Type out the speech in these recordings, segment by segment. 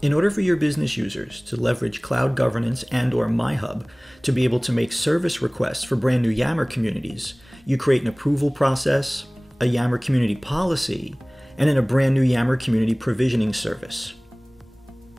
In order for your business users to leverage cloud governance and or MyHub to be able to make service requests for brand new Yammer communities, you create an approval process, a Yammer community policy, and then a brand new Yammer community provisioning service.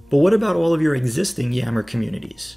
But what about all of your existing Yammer communities?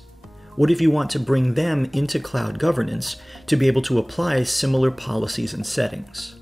What if you want to bring them into cloud governance to be able to apply similar policies and settings?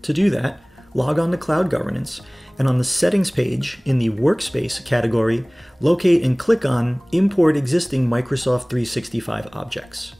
To do that, log on to Cloud Governance, and on the Settings page in the Workspace category, locate and click on Import Existing Microsoft 365 Objects.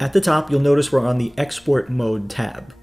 At the top, you'll notice we're on the Export Mode tab.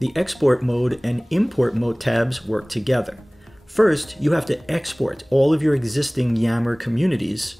The Export Mode and Import Mode tabs work together. First, you have to export all of your existing Yammer communities.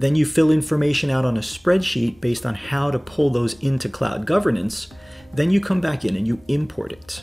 Then you fill information out on a spreadsheet based on how to pull those into cloud governance. Then you come back in and you import it.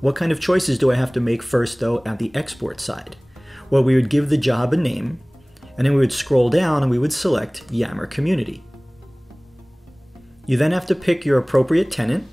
What kind of choices do I have to make first, though, at the export side? Well, we would give the job a name, and then we would scroll down and we would select Yammer Community. You then have to pick your appropriate tenant,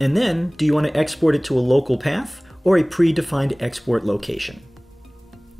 and then do you want to export it to a local path or a predefined export location?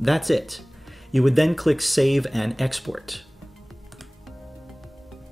That's it. You would then click Save and Export.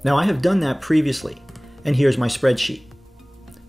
Now I have done that previously, and here's my spreadsheet.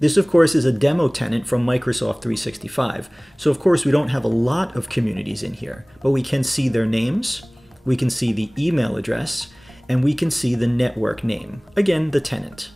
This of course is a demo tenant from Microsoft 365, so of course we don't have a lot of communities in here, but we can see their names, we can see the email address, and we can see the network name, again the tenant.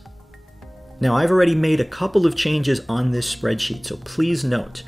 Now I've already made a couple of changes on this spreadsheet, so please note,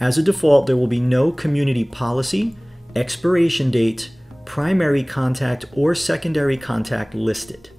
as a default there will be no community policy, expiration date, primary contact, or secondary contact listed.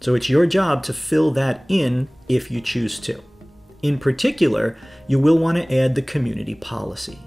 So it's your job to fill that in if you choose to. In particular, you will want to add the community policy.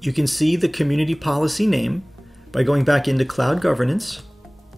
You can see the community policy name by going back into Cloud Governance,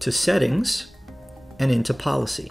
to Settings, and into Policy.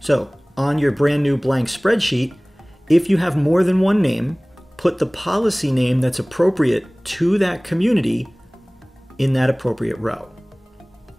So, on your brand new blank spreadsheet, if you have more than one name, put the policy name that's appropriate to that community in that appropriate row.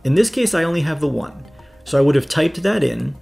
In this case, I only have the one, so I would have typed that in,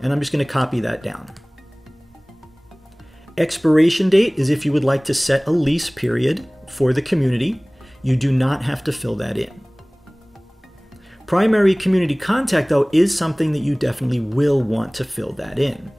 and I'm just going to copy that down. Expiration date is if you would like to set a lease period for the community. You do not have to fill that in. Primary community contact, though, is something that you definitely will want to fill that in.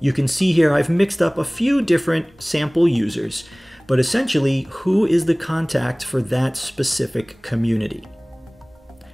You can see here I've mixed up a few different sample users, but essentially, who is the contact for that specific community?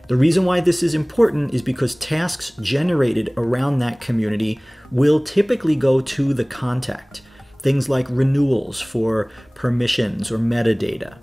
The reason why this is important is because tasks generated around that community will typically go to the contact. Things like renewals for permissions or metadata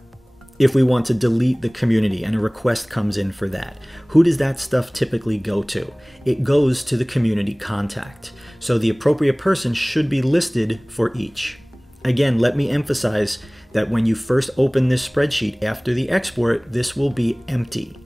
if we want to delete the community and a request comes in for that. Who does that stuff typically go to? It goes to the community contact. So the appropriate person should be listed for each. Again, let me emphasize that when you first open this spreadsheet after the export, this will be empty.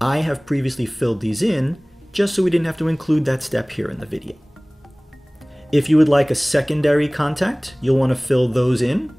I have previously filled these in just so we didn't have to include that step here in the video. If you would like a secondary contact, you'll want to fill those in.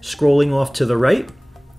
Scrolling off to the right,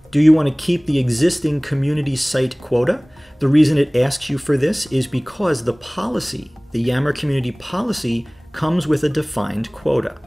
do you want to keep the existing community site quota? The reason it asks you for this is because the policy, the Yammer community policy, comes with a defined quota.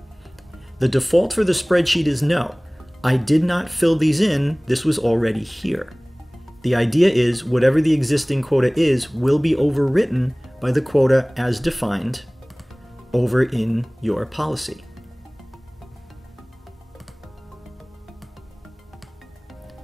The default for the spreadsheet is no. I did not fill these in, this was already here. The idea is whatever the existing quota is will be overwritten by the quota as defined over in your policy.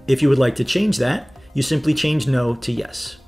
If you would like to change that, you simply change no to yes.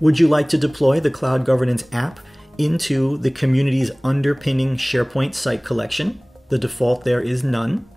Would you like to deploy the Cloud Governance app into the community's underpinning SharePoint site collection? The default there is none.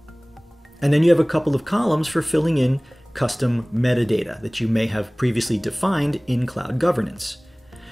And then you have a couple of columns for filling in custom metadata that you may have previously defined in Cloud Governance.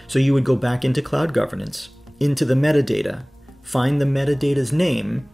So you would go back into Cloud Governance, into the metadata, find the metadata's name,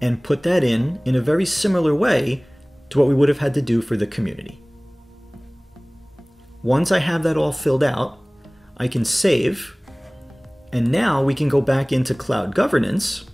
and put that in in a very similar way to what we would have had to do for the community. Once I have that all filled out, I can save, and now we can go back into Cloud Governance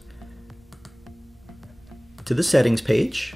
to the Settings page,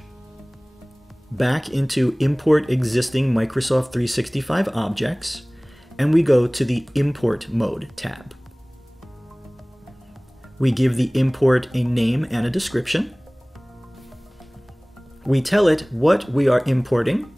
back into Import Existing Microsoft 365 Objects, and we go to the Import Mode tab. We give the import a name and a description. We tell it what we are importing,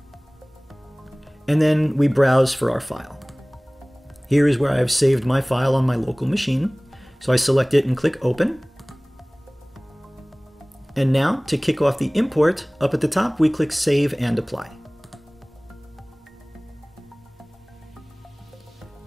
and then we browse for our file. Here is where I've saved my file on my local machine. So I select it and click Open. And now, to kick off the import, up at the top, we click Save and Apply.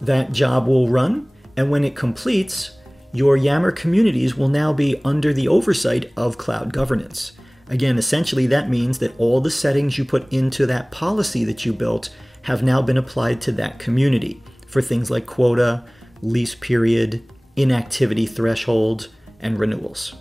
That job will run, and when it completes, your Yammer communities will now be under the oversight of cloud governance. Again, essentially that means that all the settings you put into that policy that you built have now been applied to that community for things like quota, lease period, inactivity threshold, and renewals.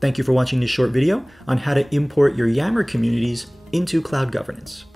Thank you for watching this short video on how to import your Yammer communities into Cloud Governance.